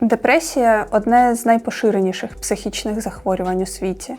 Депресія одне з найпоширеніших психічних захворювань у світі.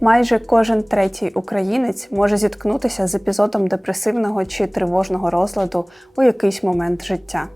Майже кожен третій українець може зіткнутися з епізодом депресивного чи тривожного розладу у якийсь момент життя.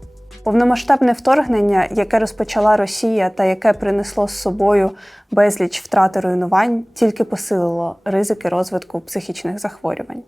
Повномасштабне вторгнення, яке розпочала Росія та яке принесло з собою безліч втрат і руйнувань, тільки посилило ризики розвитку психічних захворювань.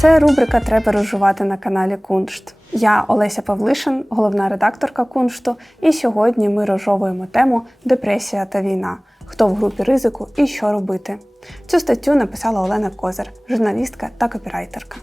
Це рубрика Треба розжувати на каналі Куншт. Я Олеся Павлишин, головна редакторка Куншту, і сьогодні ми розжовуємо тему Депресія та війна. Хто в групі ризику і що робити. Цю статтю написала Олена Козир, журналістка та копірайтерка.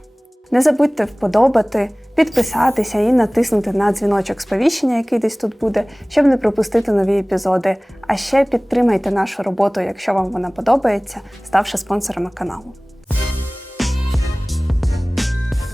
Не забудьте вподобати, підписатися і натиснути на дзвіночок сповіщення, який десь тут буде, щоб не пропустити нові епізоди. А ще підтримайте нашу роботу, якщо вам вона подобається, ставши спонсорами каналу.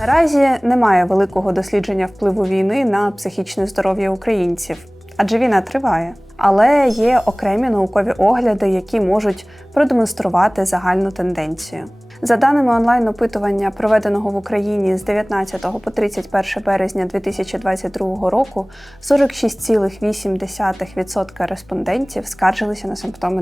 Наразі немає великого дослідження впливу війни на психічне здоров'я українців, адже війна триває. Але є окремі наукові огляди, які можуть продемонструвати загальну тенденцію. За даними онлайн-опитування, проведеного в Україні з 19 по 31 березня 2022 року, 46,8% респондентів скаржилися на симптоми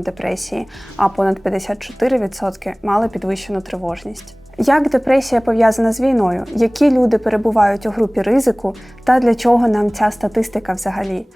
депресії, а понад 54% мали підвищену тривожність. Як депресія пов'язана з війною? Які люди перебувають у групі ризику та для чого нам ця статистика взагалі?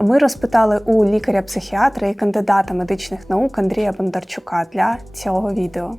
Ми розпитали у лікаря-психіатра і кандидата медичних наук Андрія Бондарчука для цього відео.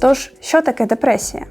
Тож, що таке депресія?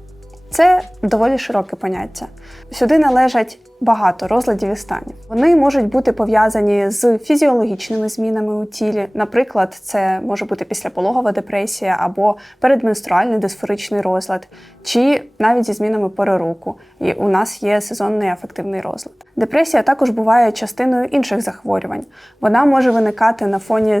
Це доволі широке поняття. Сюди належать багато розладів і станів. Вони можуть бути пов'язані з фізіологічними змінами у тілі. Наприклад, це може бути післяпологова депресія або передменструальний дисфоричний розлад, чи навіть зі змінами пори року. І у нас є сезонний афективний розлад. Депресія також буває частиною інших захворювань. Вона може виникати на фоні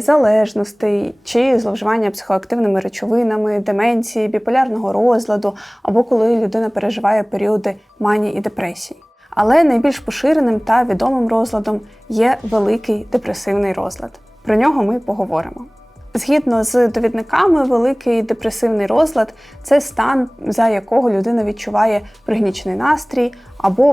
залежностей чи зловживання психоактивними речовинами, деменції, біполярного розладу, або коли людина переживає періоди манії і депресії. Але найбільш поширеним та відомим розладом є великий депресивний розлад. Про нього ми поговоримо. Згідно з довідниками, великий депресивний розлад це стан, за якого людина відчуває пригнічений настрій або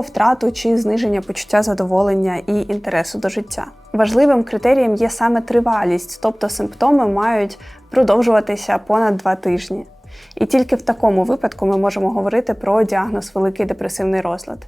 втрату чи зниження почуття задоволення і інтересу до життя. Важливим критерієм є саме тривалість, тобто симптоми мають продовжуватися понад два тижні. І тільки в такому випадку ми можемо говорити про діагноз великий депресивний розлад.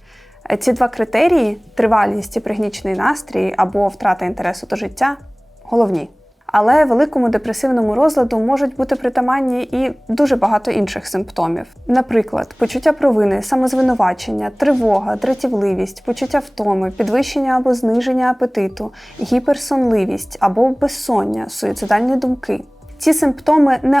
Ці два критерії тривалість і пригнічений настрій або втрата інтересу до життя головні. Але великому депресивному розладу можуть бути притаманні і дуже багато інших симптомів. Наприклад, почуття провини, самозвинувачення, тривога, дратівливість, почуття втоми, підвищення або зниження апетиту, гіперсонливість або безсоння, суїцидальні думки. Ці симптоми не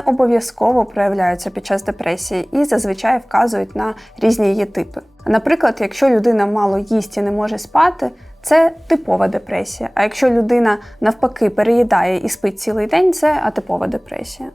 обов'язково проявляються під час депресії і зазвичай вказують на різні її типи. Наприклад, якщо людина мало їсть і не може спати, це типова депресія. А якщо людина навпаки переїдає і спить цілий день, це атипова депресія.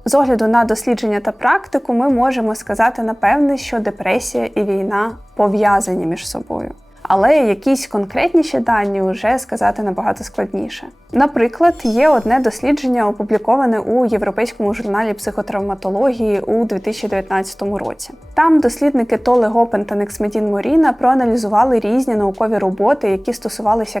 З огляду на дослідження та практику, ми можемо сказати напевне, що депресія і війна пов'язані між собою але якісь конкретніші дані вже сказати набагато складніше. Наприклад, є одне дослідження, опубліковане у європейському журналі психотравматології у 2019 році. Там дослідники Толе Гопен та Нексмедін Моріна проаналізували різні наукові роботи, які стосувалися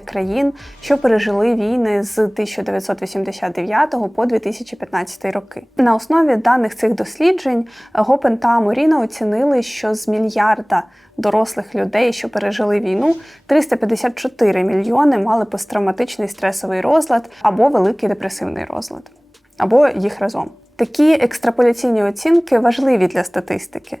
країн, що пережили війни з 1989 по 2015 роки. На основі даних цих досліджень Гопен та Моріна оцінили, що з мільярда дорослих людей, що пережили війну, 354 мільйони мали посттравматичний стресовий розлад або великий депресивний розлад, або їх разом. Такі екстраполяційні оцінки важливі для статистики.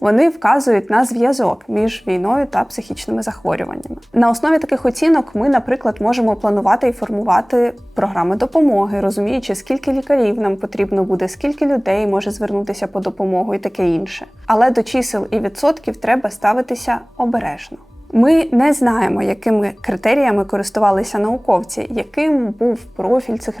Вони вказують на зв'язок між війною та психічними захворюваннями. На основі таких оцінок ми, наприклад, можемо планувати і формувати програми допомоги, розуміючи, скільки лікарів нам потрібно буде, скільки людей може звернутися по допомогу і таке інше. Але до чисел і відсотків треба ставитися обережно. Ми не знаємо, якими критеріями користувалися науковці, яким був профіль цих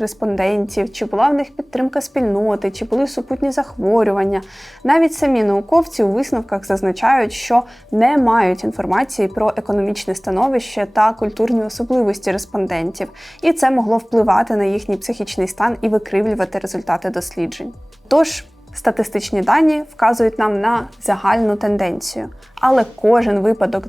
респондентів, чи була в них підтримка спільноти, чи були супутні захворювання. Навіть самі науковці у висновках зазначають, що не мають інформації про економічне становище та культурні особливості респондентів, і це могло впливати на їхній психічний стан і викривлювати результати досліджень. Тож Статистичні дані вказують нам на загальну тенденцію, але кожен випадок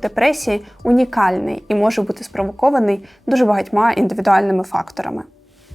депресії унікальний і може бути спровокований дуже багатьма індивідуальними факторами.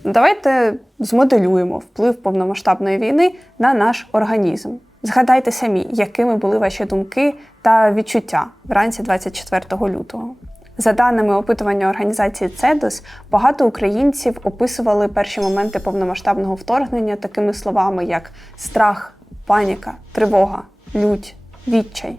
Давайте змоделюємо вплив повномасштабної війни на наш організм. Згадайте самі, якими були ваші думки та відчуття вранці 24 лютого. За даними опитування організації CEDOS, багато українців описували перші моменти повномасштабного вторгнення такими словами, як страх, паніка, тривога, лють, відчай.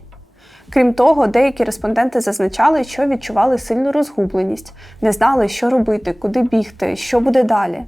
Крім того, деякі респонденти зазначали, що відчували сильну розгубленість, не знали, що робити, куди бігти, що буде далі.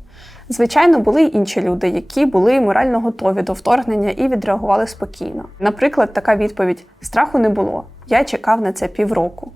Звичайно, були й інші люди, які були морально готові до вторгнення і відреагували спокійно. Наприклад, така відповідь: страху не було, я чекав на це півроку.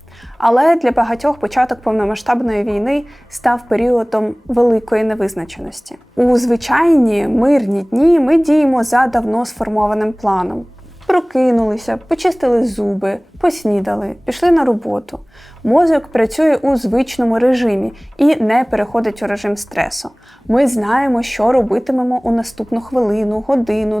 Але для багатьох початок повномасштабної війни став періодом великої невизначеності. У звичайні мирні дні ми діємо за давно сформованим планом. Прокинулися, почистили зуби, поснідали, пішли на роботу. Мозок працює у звичному режимі і не переходить у режим стресу. Ми знаємо, що робитимемо у наступну хвилину, годину,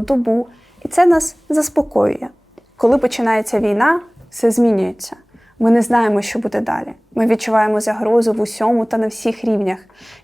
добу, і це нас заспокоює. Коли починається війна, все змінюється. Ми не знаємо, що буде далі. Ми відчуваємо загрозу в усьому та на всіх рівнях.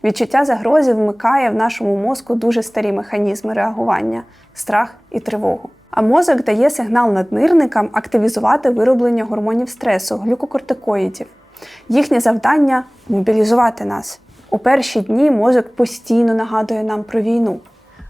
Відчуття загрози вмикає в нашому мозку дуже старі механізми реагування, страх і тривогу. А мозок дає сигнал наднирникам активізувати вироблення гормонів стресу, глюкокортикоїдів. Їхнє завдання мобілізувати нас. У перші дні мозок постійно нагадує нам про війну.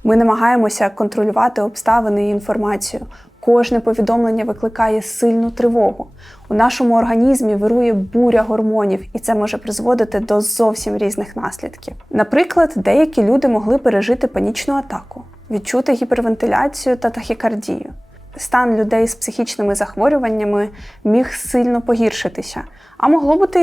Ми намагаємося контролювати обставини і інформацію. Кожне повідомлення викликає сильну тривогу. У нашому організмі вирує буря гормонів, і це може призводити до зовсім різних наслідків. Наприклад, деякі люди могли пережити панічну атаку, відчути гіпервентиляцію та тахікардію. Стан людей з психічними захворюваннями міг сильно погіршитися, а могло бути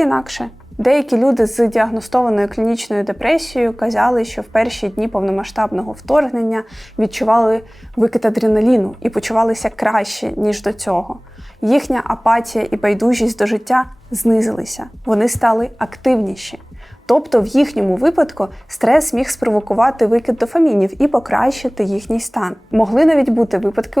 інакше. Деякі люди з діагностованою клінічною депресією казали, що в перші дні повномасштабного вторгнення відчували викид адреналіну і почувалися краще, ніж до цього. Їхня апатія і байдужість до життя знизилися, вони стали активніші. Тобто, в їхньому випадку стрес міг спровокувати викид дофамінів і покращити їхній стан. Могли навіть бути випадки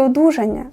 одужання.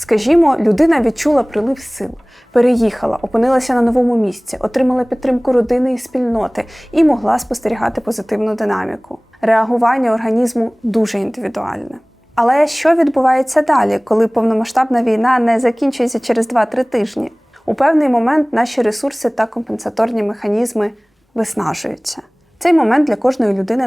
Скажімо, людина відчула прилив сил, переїхала, опинилася на новому місці, отримала підтримку родини і спільноти і могла спостерігати позитивну динаміку. Реагування організму дуже індивідуальне. Але що відбувається далі, коли повномасштабна війна не закінчується через 2-3 тижні? У певний момент наші ресурси та компенсаторні механізми виснажуються. Цей момент для кожної людини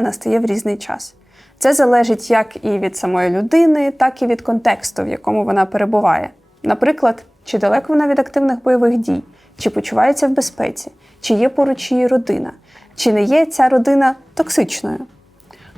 настає в різний час. Це залежить як і від самої людини, так і від контексту, в якому вона перебуває. Наприклад, чи далеко вона від активних бойових дій, чи почувається в безпеці, чи є поруч її родина, чи не є ця родина токсичною.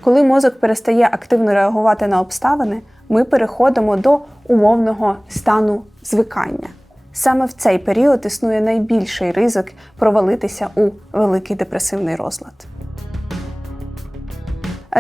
Коли мозок перестає активно реагувати на обставини, ми переходимо до умовного стану звикання. Саме в цей період існує найбільший ризик провалитися у великий депресивний розлад.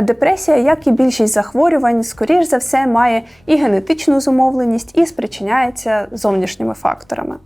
Депресія, як і більшість захворювань, скоріш за все, має і генетичну зумовленість, і спричиняється зовнішніми факторами.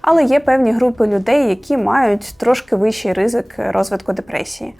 Але є певні групи людей, які мають трошки вищий ризик розвитку депресії.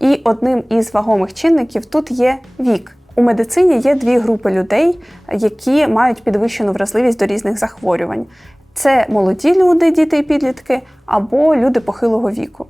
І одним із вагомих чинників тут є вік. У медицині є дві групи людей, які мають підвищену вразливість до різних захворювань. Це молоді люди, діти і підлітки, або люди похилого віку.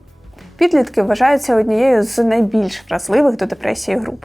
Підлітки вважаються однією з найбільш вразливих до депресії груп.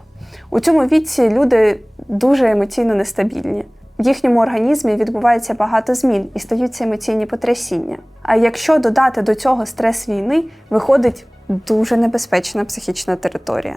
У цьому віці люди дуже емоційно нестабільні. В їхньому організмі відбувається багато змін і стаються емоційні потрясіння. А якщо додати до цього стрес війни, виходить дуже небезпечна психічна територія.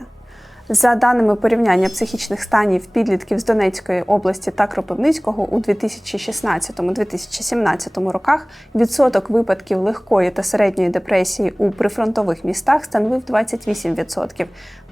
За даними порівняння психічних станів підлітків з Донецької області та Кропивницького у 2016-2017 роках відсоток випадків легкої та середньої депресії у прифронтових містах становив 28%,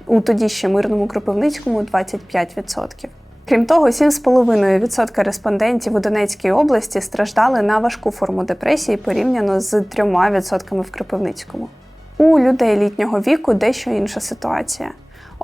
у тоді ще мирному Кропивницькому 25%. Крім того, 7,5% респондентів у Донецькій області страждали на важку форму депресії порівняно з 3% в Кропивницькому. У людей літнього віку дещо інша ситуація.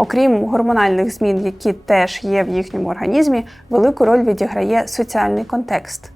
Окрім гормональних змін, які теж є в їхньому організмі, велику роль відіграє соціальний контекст.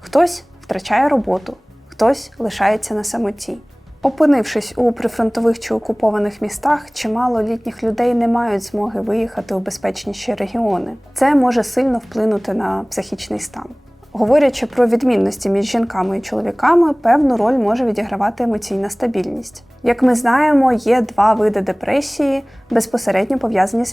Хтось втрачає роботу, хтось лишається на самоті. Опинившись у прифронтових чи окупованих містах, чимало літніх людей не мають змоги виїхати у безпечніші регіони. Це може сильно вплинути на психічний стан. Говорячи про відмінності між жінками і чоловіками, певну роль може відігравати емоційна стабільність. Як ми знаємо, є два види депресії, безпосередньо пов'язані з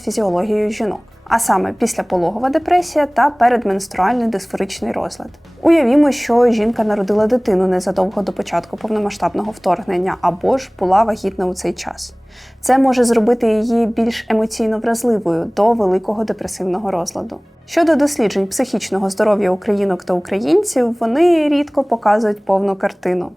фізіологією жінок, а саме післяпологова депресія та передменструальний дисфоричний розлад. Уявімо, що жінка народила дитину незадовго до початку повномасштабного вторгнення або ж була вагітна у цей час. Це може зробити її більш емоційно вразливою до великого депресивного розладу. Щодо досліджень психічного здоров'я українок та українців, вони рідко показують повну картину.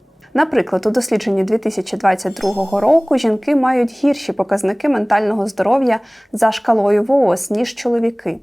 Наприклад, у дослідженні 2022 року жінки мають гірші показники ментального здоров'я за шкалою ВООЗ, ніж чоловіки.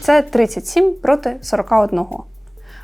Це 37 проти 41.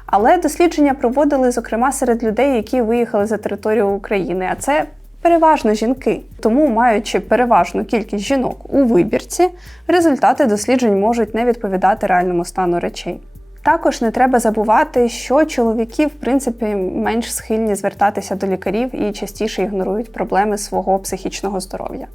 Але дослідження проводили, зокрема, серед людей, які виїхали за територію України, а це переважно жінки. Тому, маючи переважну кількість жінок у вибірці, результати досліджень можуть не відповідати реальному стану речей. Також не треба забувати, що чоловіки, в принципі, менш схильні звертатися до лікарів і частіше ігнорують проблеми свого психічного здоров'я,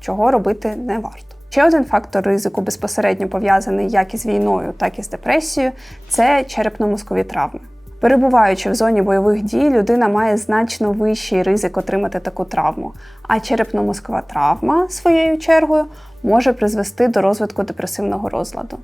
чого робити не варто. Ще один фактор ризику безпосередньо пов'язаний як із війною, так і з депресією це черепно-мозкові травми. Перебуваючи в зоні бойових дій, людина має значно вищий ризик отримати таку травму, а черепно-мозкова травма, своєю чергою, може призвести до розвитку депресивного розладу.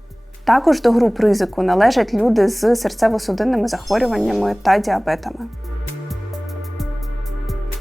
Також до груп ризику належать люди з серцево-судинними захворюваннями та діабетами.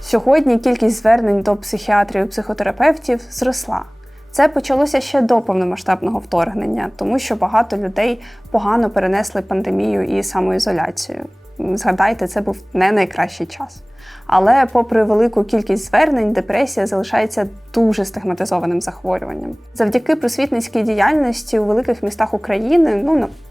Сьогодні кількість звернень до психіатрів і психотерапевтів зросла. Це почалося ще до повномасштабного вторгнення, тому що багато людей погано перенесли пандемію і самоізоляцію. Згадайте, це був не найкращий час. Але, попри велику кількість звернень, депресія залишається дуже стигматизованим захворюванням. Завдяки просвітницькій діяльності у великих містах України, ну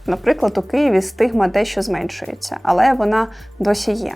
наприклад, у Києві стигма дещо зменшується, але вона досі є.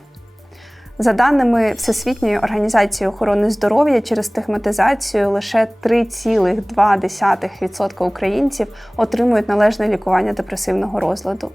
За даними Всесвітньої організації охорони здоров'я, через стигматизацію лише 3,2% українців отримують належне лікування депресивного розладу.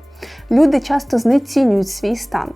Люди часто знецінюють свій стан,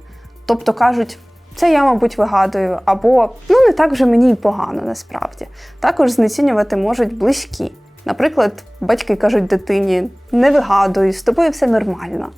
тобто кажуть, це я, мабуть, вигадую, або ну не так вже мені й погано насправді. Також знецінювати можуть близькі. Наприклад, батьки кажуть дитині: не вигадуй, з тобою все нормально.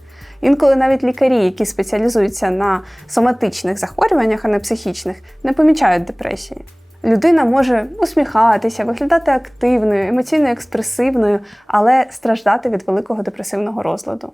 Інколи навіть лікарі, які спеціалізуються на соматичних захворюваннях, а не психічних, не помічають депресії. Людина може усміхатися, виглядати активною, емоційно експресивною, але страждати від великого депресивного розладу.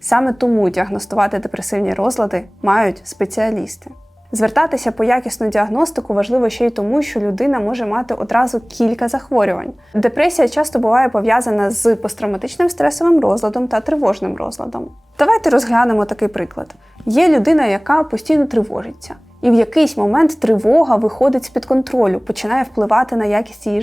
Саме тому діагностувати депресивні розлади мають спеціалісти. Звертатися по якісну діагностику важливо ще й тому, що людина може мати одразу кілька захворювань. Депресія часто буває пов'язана з посттравматичним стресовим розладом та тривожним розладом. Давайте розглянемо такий приклад: є людина, яка постійно тривожиться, і в якийсь момент тривога виходить з під контролю, починає впливати на якість її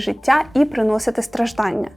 життя і приносити страждання.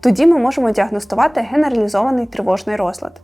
Тоді ми можемо діагностувати генералізований тривожний розлад.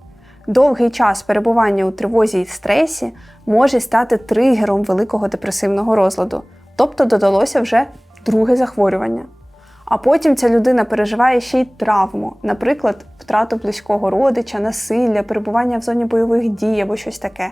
Довгий час перебування у тривозі і стресі може стати тригером великого депресивного розладу, тобто додалося вже друге захворювання. А потім ця людина переживає ще й травму, наприклад, втрату близького родича, насилля, перебування в зоні бойових дій або щось таке.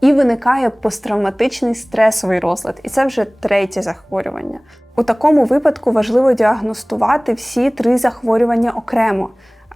І виникає посттравматичний стресовий розлад, і це вже третє захворювання. У такому випадку важливо діагностувати всі три захворювання окремо,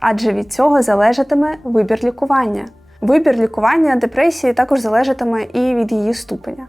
адже від цього залежатиме вибір лікування. Вибір лікування депресії також залежатиме і від її ступеня.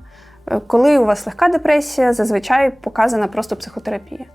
Е, коли у вас легка депресія, зазвичай показана просто психотерапія.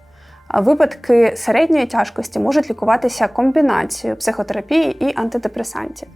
А випадки середньої тяжкості можуть лікуватися комбінацією психотерапії і антидепресантів.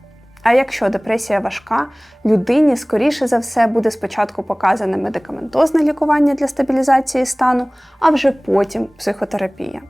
А якщо депресія важка, людині, скоріше за все, буде спочатку показане медикаментозне лікування для стабілізації стану, а вже потім психотерапія.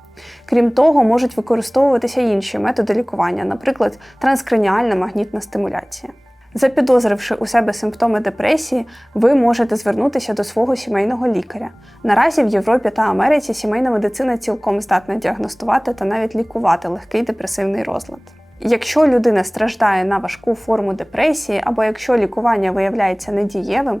Крім того, можуть використовуватися інші методи лікування, наприклад, транскраніальна магнітна стимуляція. Запідозривши у себе симптоми депресії, ви можете звернутися до свого сімейного лікаря. Наразі в Європі та Америці сімейна медицина цілком здатна діагностувати та навіть лікувати легкий депресивний розлад. Якщо людина страждає на важку форму депресії, або якщо лікування виявляється недієвим,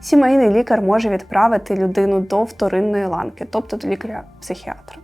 сімейний лікар може відправити людину до вторинної ланки, тобто до лікаря-психіатра.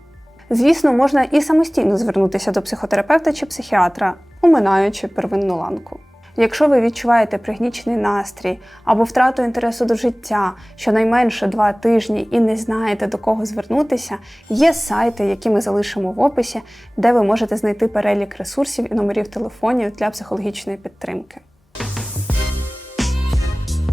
Звісно, можна і самостійно звернутися до психотерапевта чи психіатра, оминаючи первинну ланку. Якщо ви відчуваєте пригнічений настрій або втрату інтересу до життя, щонайменше два тижні і не знаєте до кого звернутися, є сайти, які ми залишимо в описі, де ви можете знайти перелік ресурсів і номерів телефонів для психологічної підтримки.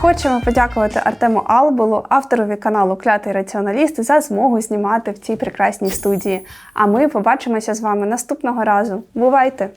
Хочемо подякувати Артему Албулу, авторові каналу Клятий Раціоналіст, за змогу знімати в цій прекрасній студії. А ми побачимося з вами наступного разу. Бувайте!